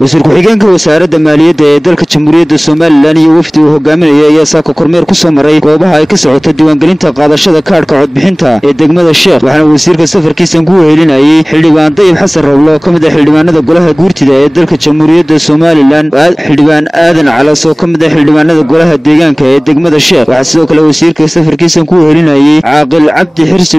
wasiir ku-xigeenka wasaaradda maaliyadda ee dalka jamhuuriyadda somalilan iyo wafdi uu hogaaminaya ayaa saaka kormeer ku soo maray goobaha ay ka socoto diiwaangelinta qaadashada kaadhka codbixinta ee degmada sheekh waxaana wasiirka safarkiisan ku wehelinayay xildhibaan dayib xasan rawlo oo ka mid ah xildhibaanada golaha guurtida ee dalka jamhuuriyadda somalilan xildhibaan aadan calas oo ka mid ah xildhibaanada golaha deegaanka ee degmada sheekh waxaa sidoo kale wasiirka safarkiisan ku wehelinayay caaqil cabdi xirsi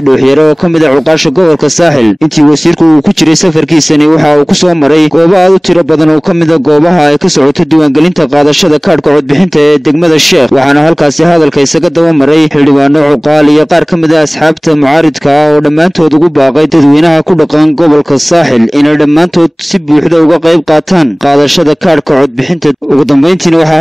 dhuuxyare oo ka mid ah cuqaasha gobolka saaxil. Intii wasiirku uu ku jiray safarkiisani waxa uu ku soo maray goobo aad u tiro badan oo ka mida goobaha ay ka socoto diiwaangelinta qaadashada kaadhka codbixinta ee degmada sheekh waxaana halkaasi hadalka isaga daba maray xildhibaano cuqaal iyo qaar ka mid a asxaabta mucaaridka ah oo dhammaantood ugu baaqay dadweynaha ku dhaqan gobolka saaxil inay dhammaantood si buuxda uga qayb qaataan qaadashada kaadhka codbixinta. Ugu dambeyntiina waxaa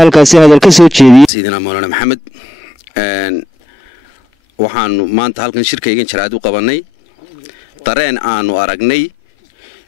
halkaasi hadal ka soo jeediyey. Sayidina mawlana maxamed waxaanu maanta halkan shirkaygan jaraad u qabannay dareen aanu aragnay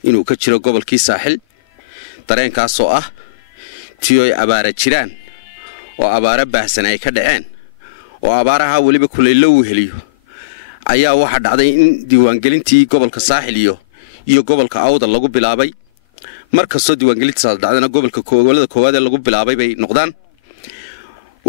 inuu ka jiro gobolkii saaxil dareenkaasoo ah tii oy abaara jiraan oo abaara baahsan ay ka dhaceen oo abaaraha weliba kulaylo uu heliyo ayaa waxaa dhacday in diiwaangelintii gobolka saaxil iyo gobolka awdal lagu bilaabay. Mar kastoo diiwaangelintaas dhacdana gobolka gobollada koowaad ee lagu bilaabay bay noqdaan.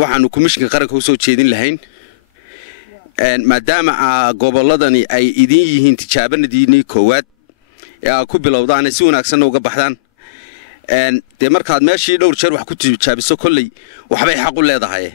Waxaanu komishinka qaranka u soo jeedin lahayn maadaama gobolladani ay idin yihiin tijaabanadiinii koowaad ee aad ku bilowdaane si wanaagsanna uga baxdaan dee markaad meeshii dhowr jeer wax ku tijaabiso kolley waxbay xaq u leedahay.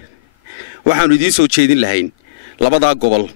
Waxaannu idiin soo jeedin lahayn labadaa gobol.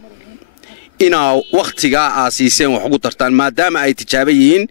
Inaa wakhtigaa aa siiseen wax ugu dartaan maadaama ay tijaaba yihiin.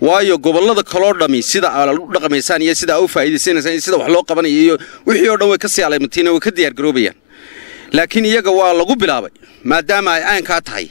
Waayo gobollada kaloo dhammi sida aad u dhaqmaysaan iyo sida aa u faa'iidaysanaysaan sida wax loo qabanaya iyo wixii oo dhan way ka sii alaymatiin way ka diyaargaroobayaan laakiin iyaga waa lagu bilaabay maadaama ay aankaa tahay.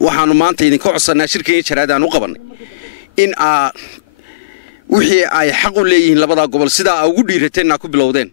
Waxaannu maanta idinka codsannaa shirkaiyo jaraad aan u qabannay. In aa wixii ay xaq u leeyihiin labadaa gobol sidaa aa ugu dhiirateen inaa ku bilowdeen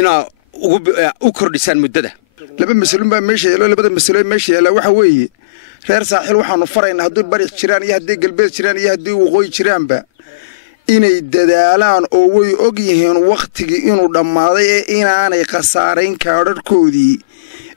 inaa u kordhisaan muddada. Laba masalunbaa meesha yeelo labada masalo meesha yeela waxa weeye reer saaxiil waxaanu faraynaa haddii bari jiraan iyo haddii galbeed jiraan iyo haddii waqooyi jiraanba inay dadaalaan oo way og yihiin wakhtigii inuu dhammaaday ee inaanay khasaarayn kaadharhkoodii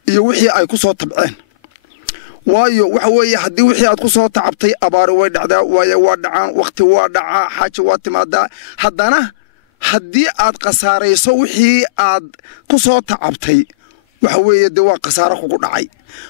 iyo wixii ay ku soo tabceen waayo waxa weeye haddii wixii aad ku soo tacabtay abaari way dhacdaa waayo waa dhacaan wakhti waa dhacaa xaaja waa timaadaa. Haddana haddii aad khasaarayso wixii aad ku soo tacabtay waxa weeye dee waa khasaaro kugu dhacay.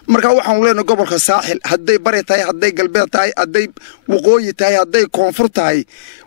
Marka waxaanu leenahay gobolka saaxil hadday bari tahay hadday galbeed tahay hadday waqooyi tahay hadday koonfur tahay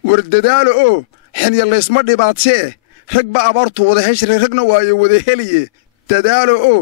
war dadaalo oo xenya laysma dhibaadsee rag ba abaartu wada heshray ragna waayo wada heliye dadaalo oo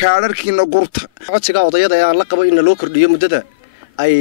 kaadharkiina gurta. Codsigaa odayada ee aan la qabo in loo kordhiyo muddada ay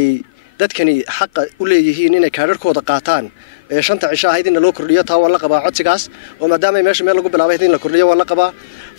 dadkani xaqa u leeyihiin inay kaadharhkooda qaataan. Ee shanta cisho ahayd in loo kordhiyo taa waan la qabaa codsigaas oo maadaama meesha meel lagu bilaabay in la kordhiyo waan la qabaa.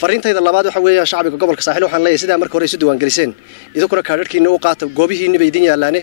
Fariintayda labaad waxa weeyaan shacbiga gobolka saaxil waxaan leeyahay sidaa marka hore isu diiwaangeliseen. Idinkuna kaadharhkiina u qaata goobihiinni bay idin yaallaane.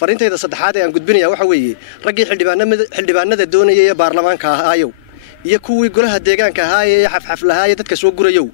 Fariintayda saddexaad ee aan gudbinaya waxa weeye raggii xildhibaanada doonayay ee baarlamaanka ahaayow iyo kuwii golaha deegaanka ahaaye ee xafxaflahaayee dadka soo gurayow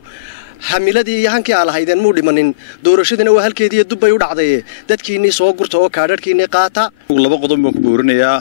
hamiladii iyo hankii aa lahaydeen muu dhimanin. Doorashadiina waa halkeediiyo dubbay u dhacdaye dadkiinnii soo gurta oo kaadharhkiinnii qaata. Laba qodob baan ku boorinayaa.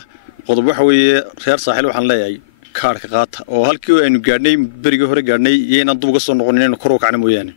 Qodob waxa weeye reer saaxiil waxaan leeyahay kaadhka qaata. Oo halkii aynu gaadhnay berigii hore gaadhnay iyo inaan dub uga soo noqon inaynu kor u kacna mooyaane.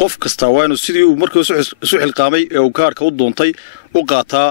Qof kastaa waa inuu sidii uu markii isu xilqaamay ee uu kaadhka u doontay u qaataa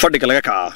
fadhiga laga kacaa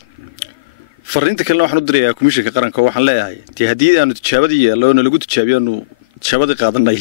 fariinta kalena waxaan u dirayaa komishinka qaranka waxaan leeyahay dee haddii aanu tijaabadii yeello oo nalagu tijaabiyo aanu tijaabadii qaadanay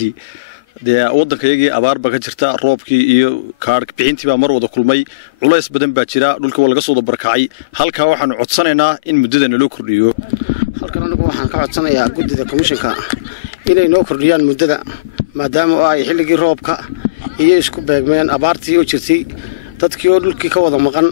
dee waddankayagii abaar baa ka jirta roobkii iyo kaadh bixintii baa mar wada kulmay. Culays badan baa jira dhulka waa laga soo dabarkacay. Halkaa waxaanu codsanaynaa in muddada naloo kordhiyo. Halkan anigu waxaan ka codsanayaa guddida komishinka inay noo kordhiyaan muddada maadaama oo ay xilligii roobka iyo isku beegmeen abaartii oo jirtay dadkii oo dhulkii ka wada maqan.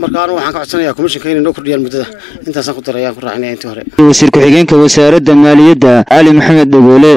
Marka anigu waxaan ka codsanayaa komishinka inay noo kordhiyaan muddada. Intaasaan ku darayaan ku raacinaya intii hore. Wasiir ku-xigeenka wasaaradda maaliyadda cali maxamed dhagoole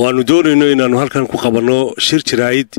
waannu doonayno inaannu halkan ku qabanno shir jaraa'id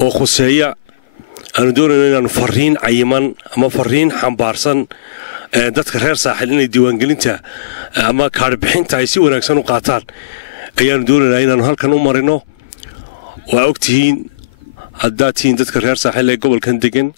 oo khuseeya. Aanu doonayno inaannu fariin cayiman ama fariin xambaarsan dadka reer saaxil inay diiwaangelinta ama kaadhbixinta ay si wanaagsan u qaataan. Ayaannu doonaynaa inaannu halkan u marino. Waa og tihiin haddaad tihiin dadka reer saaxil ee gobolkan degan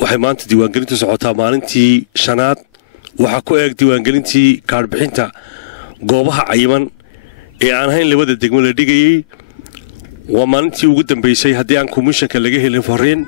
waxay maanta diiwaangelintu socotaa maalintii shanaad. Waxaa ku eeg diiwaangelintii kaadhbixinta goobaha cayiman ee aan ahayn labada degmo la dhigayey waa maalintii ugu dambaysay haddii aan komishanka laga helin fariin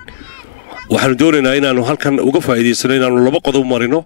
waxaanu doonaynaa inaannu halkan uga faa'iidaysano inaannu laba qodob marino.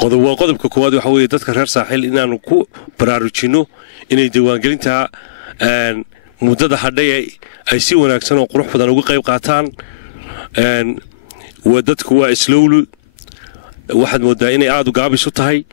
Qodob waa qodobka koowaad waxa weeye dadka reer saaxiil inaanu ku baraarujinno inay diiwaangelinta muddada hadhay ay si wanaagsan oo qurux badan uga qayb qaataan. Dadku waa islowlu. Waxaad moodaa inay aada u gaabis u tahay.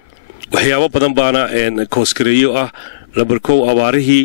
Waxyaabo badan baana koosgareeyo ah lambarkow abaarihii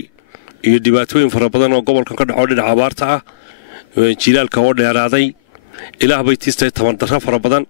iyo dhibaatooyin fara badan oo gobolkan ka dhaco dhinaca abaarta ah jilaalka oo dheeraaday ilaah bay tiistay tabandarro fara badan.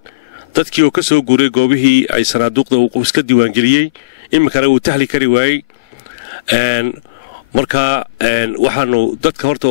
Dadkii oo ka soo guuray goobihii ay sanaaduuqda uu iska diiwaangeliyey iminkana uu tahli kari waayey. Marka waxaanu dadka horta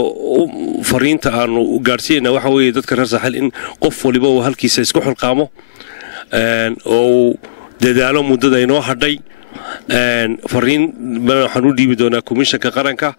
fariinta aanu gaadhsiinayna waxa weeye dadka reer saaxiil in qof waliba uu halkiisa isku xilqaamo oo uu dadaalo muddada inoo hadhay fariin waxaan u dhiibi doonaa komishanka qaranka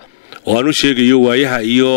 oo aan u sheegayo waayaha iyo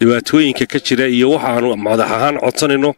dhibaatooyinka ka jira iyo waxa aanu madax ahaan codsanayno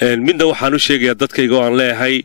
midna waxaan u sheegayaa dadkayga oo aan leeyahay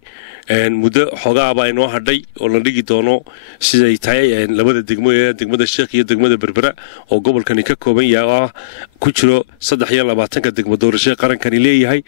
muddo xoogaabaa inoo hadhay oo la dhigi doono siday tahay labada degmo ee degmada sheekh iyo degmada berbera oo gobolkani ka kooban yahay oo ah ku jiro saddex iyo labaatanka degmo. Doorashada qarankani leeyahay.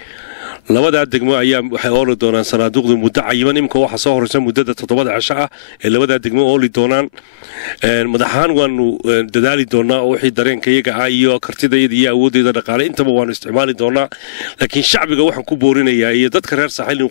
Labadaa degmo ayaa waxay ooli doonaan sanaaduuqda muddo cayiman. Iminka waxaa soo horeysa muddada toddobada cisho ah ee labadaa degmo ooli doonaan. Madax waanu dadaali doonaa oo wixii dareenka iyaga ah iyo kartidayada iyo awooddeeda dhaqaale. Intaba waanu isticmaali doonaa laakiin shacbiga waxaan ku boorinayaa iyo dadka reer saaxiil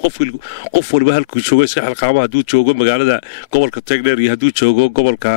qof waliba halkuu joogo iska xilqaamo hadduu joogo magaalada gobolka tegdheer iyo hadduu joogo gobolka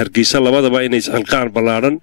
hargeysa labadaba inay xilqaan ballaadhan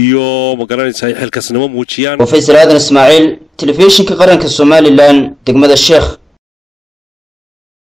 iyo magaranaysa xilkasnimo muujiyaan. Faysal aadan ismaaciil telefishinka qaranka somalilan degmada sheekh